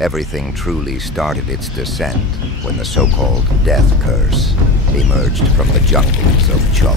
everything truly started its descent when the so-called Death Curse emerged from the jungles of Chult.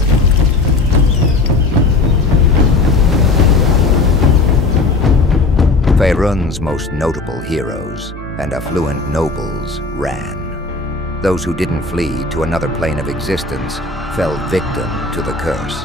Faerun's most notable heroes and affluent nobles ran. Those who didn't flee to another plane of existence fell victim to the curse.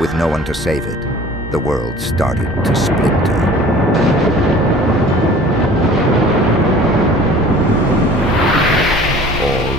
With no one to save it, the world started to splinter.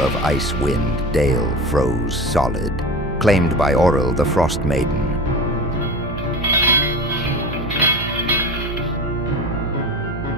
All Icewind Dale froze solid, claimed by Auril the Frost Maiden.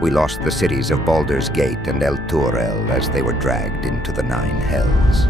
We lost the cities of Baldur's Gate and Elturel as they were dragged into the Nine Hells.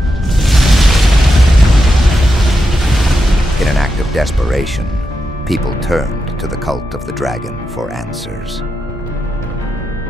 In an act of desperation, people turned to the cult of the dragon for answers.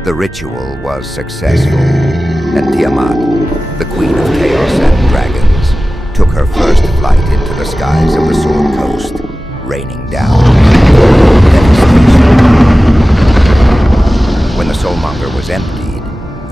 The ritual was successful, and Tiamat, the queen of chaos and dragons, took her first flight into the skies of the Sword Coast, raining down devastation. When the Soulmonger was emptied,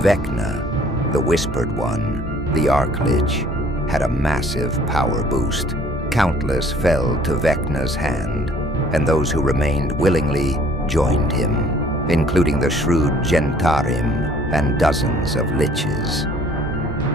Vecna, the Whispered One, the Archlich, had a massive power boost. Countless fell to Vecna's hand, and those who remained willingly joined him, including the shrewd Zhentarim and dozens of liches.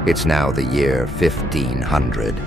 It's now the year 1500.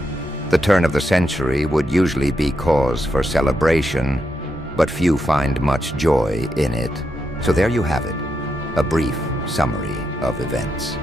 The turn of the century would usually be cause for celebration, but few find much joy in it. So there you have it, a brief summary of events.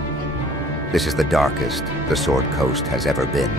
This is the darkest the Sword Coast has ever been,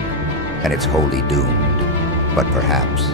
and it's wholly doomed. But perhaps,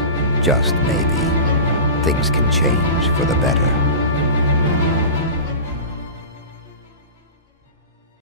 just maybe, things can change for the better.